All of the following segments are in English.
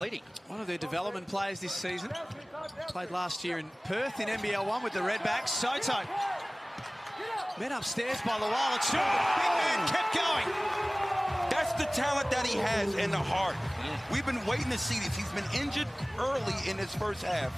leading. One of their development players this season. Played last year in Perth in NBL 1 with the Redbacks. Sotto. Met upstairs by Luala Chu. Big man kept going. That's the talent that he has and the heart. We've been waiting to see this. He's been injured early in his first half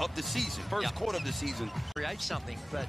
of the season, first Yep. quarter of the season. Create something, but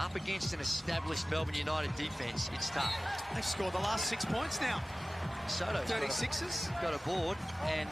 up against an established Melbourne United defence, it's tough. They've scored the last six points now. Sotto's got a, 36s. got a board, and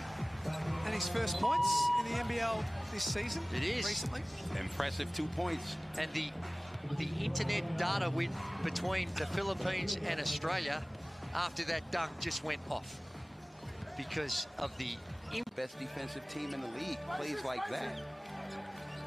And his first points in the NBL this season. It is. Recently. Impressive two points. and the the internet data with between the Philippines and Australia after that dunk just went off because of the Best defensive team in the league plays like that.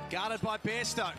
Guarded by Bairstow.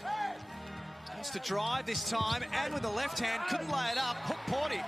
Wants to drive this time, and with the left hand, couldn't lay it up. Hook Porty.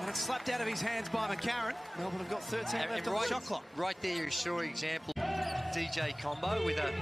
And it's slapped out of his hands by McCarron. Melbourne have got 13 And- left and on the right, shot clock. right there saw an example DJ combo with a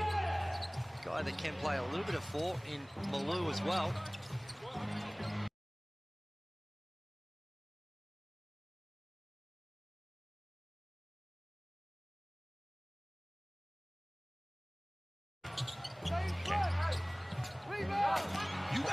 guy that can play a little bit of four in Malou as well.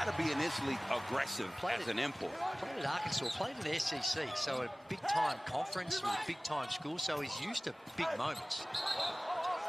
Got to be in this aggressive Played as it. an import. Played at Arkansas, played in the SEC, so a big time conference with a big time school, so he's used to big moments.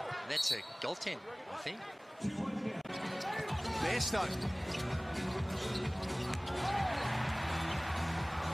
And that's a goaltend, I think. Bairstow.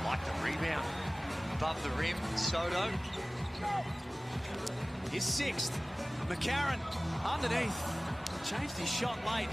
Like the rebound. Above the rim, Sotto. His sixth. McCarron underneath. Changed his shot late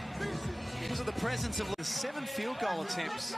because of the presence of the seven field goal attempts.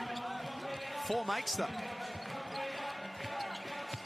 Four makes them.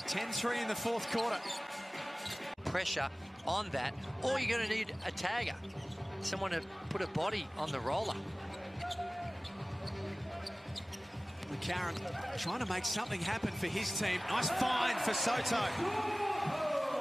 10-3 in the fourth quarter. Pressure on that, or you're going to need a tagger. Someone to put a body on the roller. McCarron trying to make something happen for his team. Nice find for Sotto.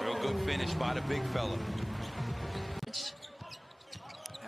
Real good finish by the big fella.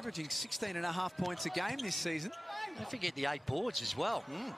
Averaging 16 and a half points a game this season. Don't forget the eight boards as well. Hmm.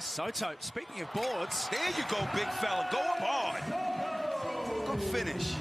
Sotto, speaking of boards, There you go, big fella. Go up hard. Good finish.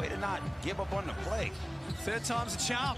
Way to not give up on the play. third time's a charm.